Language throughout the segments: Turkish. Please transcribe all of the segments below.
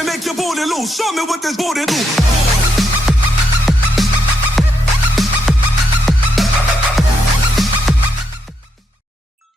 to make your booty loose. Show me what this booty do.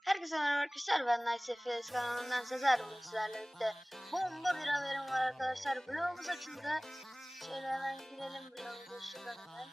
Herkese merhaba arkadaşlar. Ben Nice FPS kanalından Sezer bugün sizlerle birlikte bomba bir haberim var arkadaşlar. Blogumuz açıldı şöyle hemen girelim. Blogumuza şuradan hemen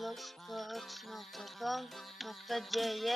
blogspot.com.cy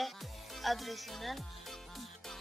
adresinden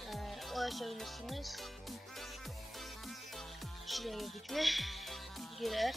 e, ulaşabilirsiniz. Şuraya girdik girer.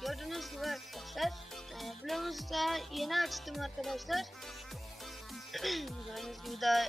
Gördüğünüz gibi arkadaşlar? E, bloğumuzu da yeni açtım arkadaşlar. Gördüğünüz gibi daha e,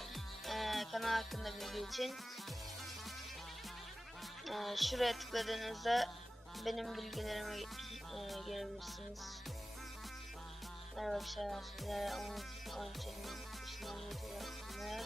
kanal hakkında bilgi için. E, şuraya tıkladığınızda benim bilgilerime e, gelebilirsiniz. Merhaba arkadaşlar sizlere 10 10 yaşından itibaren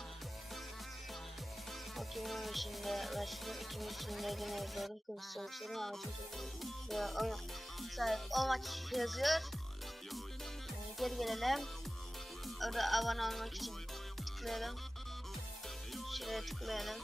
Okey, şimdi başladım. 2003'ünde gene yazıyordum. Kıbrıs Savaşı'nın anlatımı oyun sahip olmak yazıyor. Ee, geri gelelim. Orada abone olmak için tıklayalım. Şuraya tıklayalım.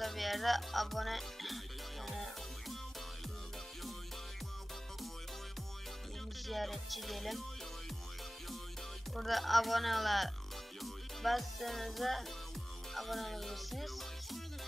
Şurada bir yerde abone e, ziyaretçi diyelim. Burada abone ola bastığınızda abone olabilirsiniz.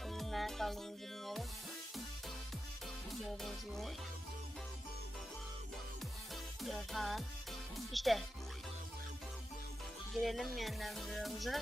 Onun nerede kaldığını bilmiyorum. Gördüğünüz gibi. Gökhan. İşte. Girelim yeniden videomuza.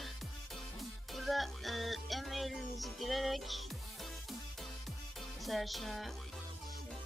Burada e, e-mailinizi girerek şuna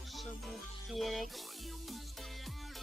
submit diyerek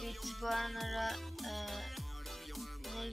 itibara e, ne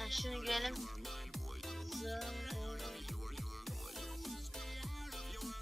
yani şunu girelim.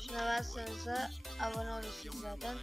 Şuna bassanıza abone olursunuz zaten.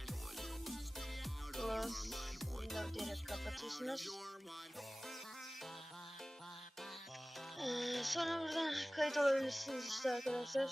Close window diyerek kapatıyorsunuz ee, sonra buradan kayıt olabilirsiniz işte arkadaşlar.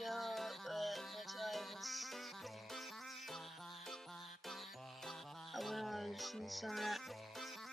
Ya e, netayımız abone olabilirsiniz sonra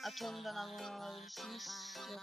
atomdan abone olabilirsiniz. Yok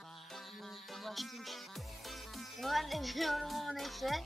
başka bir şey. Ben de bilmiyorum ama neyse.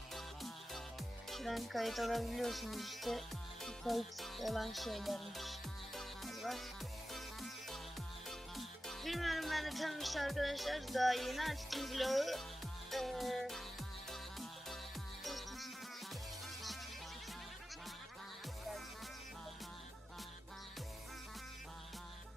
Şuradan kayıt olabiliyorsunuz işte. Kayıt olan şeylermiş. Hadi bak tam işte arkadaşlar daha yeni açtım vlogu ee,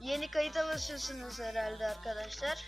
Yeni kayıta basıyorsunuz herhalde arkadaşlar.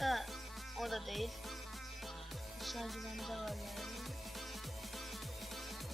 Ha, o da değil. Sadece bende var yani.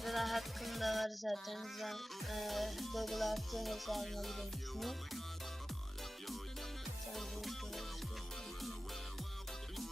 Burada hakkım var zaten. Ben e, Google artı hesabıma gidelim.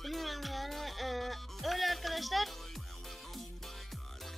Bilmiyorum yani. E, öyle arkadaşlar.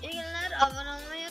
İyi günler. Abone olmayı